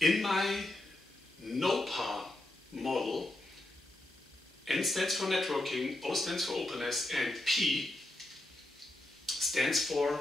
in my NOPA model, N stands for networking, O stands for openness, and P stands for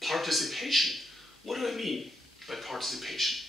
participation. What do I mean by participation?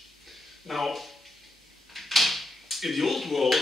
Now, in the old world,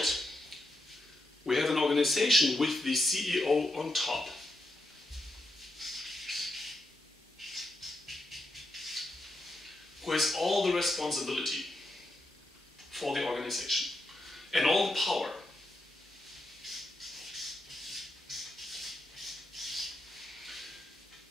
we have an organization with the CEO on top. Who has all the responsibility for the organization and all the power.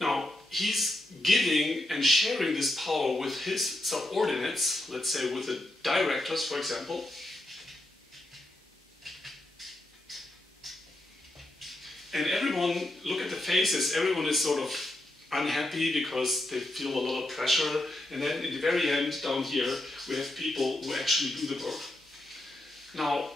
Now, he's giving and sharing this power with his subordinates, let's say with the directors, for example. And everyone, look at the faces, everyone is sort of unhappy because they feel a lot of pressure. And then in the very end, down here, we have people who actually do the work. Now,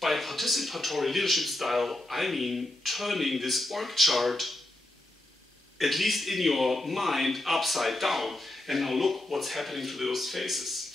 by participatory leadership style, I mean turning this org chart, at least in your mind, upside down. And now look what's happening to those faces.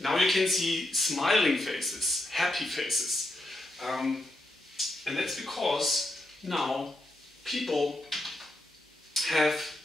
Now you can see smiling faces, happy faces. Um, and that's because now people have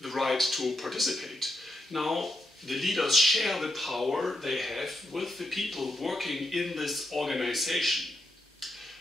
the right to participate. Now the leaders share the power they have with the people working in this organization.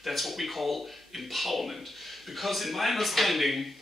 That's what we call empowerment. Because in my understanding,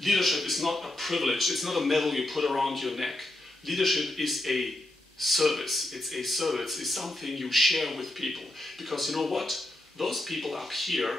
leadership is not a privilege, it's not a medal you put around your neck. Leadership is a service. It's a service. It's something you share with people. Because you know what? Those people up here,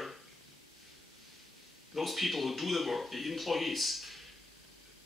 those people who do the work, the employees,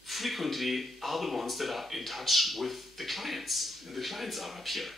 frequently are the ones that are in touch with the clients. And the clients are up here.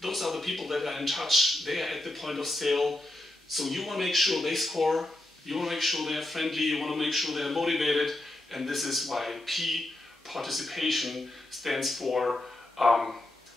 Those are the people that are in touch. They are at the point of sale. So you want to make sure they score. You want to make sure they're friendly. You want to make sure they're motivated. And this is why P, participation, stands for um,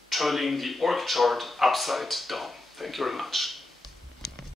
turning the org chart upside down. Thank you very much.